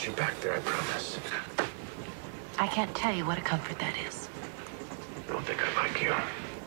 get you back there, I promise. I can't tell you what a comfort that is. I Don't think I like you.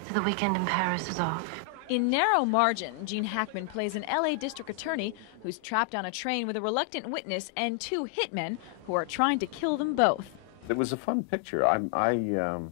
So the weekend in Paris is off. In Narrow Margin, Gene Hackman plays an LA district attorney who's trapped on a train with a reluctant witness and two hitmen who are trying to kill them both. It was a fun picture. I, I, um,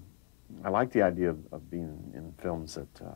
I like the idea of, of being in films that, uh,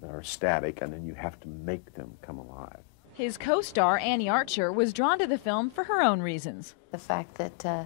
that are static and then you have to make them come alive. His co-star, Anne Archer, was drawn to the film for her own reasons. The fact that uh,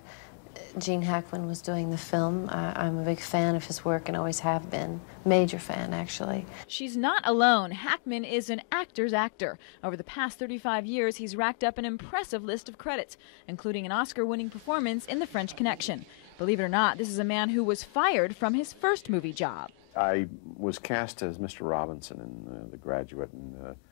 Gene Hackman was doing the film, uh, I'm a big fan of his work and always have been. Major fan, actually. She's not alone. Hackman is an actor's actor. Over the past 35 years, he's racked up an impressive list of credits, including an Oscar-winning performance in The French Connection. Believe it or not, this is a man who was fired from his first movie job. I was cast as Mr. Robinson in uh, The Graduate, and uh,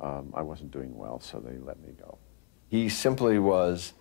um, I wasn't doing well, so they let me go. He simply was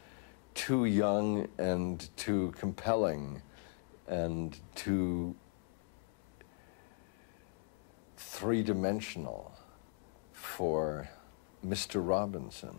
too young and too compelling and too three-dimensional for Mr. Robinson.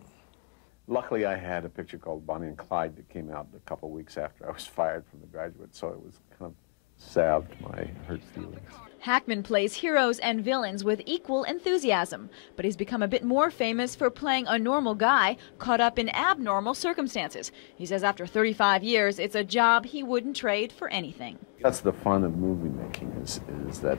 Luckily, I had a picture called Bonnie and Clyde that came out a couple weeks after I was fired from The Graduate, so it was kind of salved my hurt feelings. Hackman plays heroes and villains with equal enthusiasm, but he's become a bit more famous for playing a normal guy caught up in abnormal circumstances. He says after 35 years, it's a job he wouldn't trade for anything. That's the fun of movie making is, is that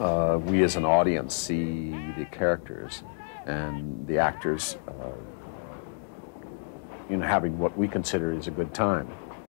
uh, we as an audience see the characters and the actors uh, you know, having what we consider is a good time.